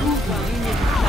Pouvoir inévitable.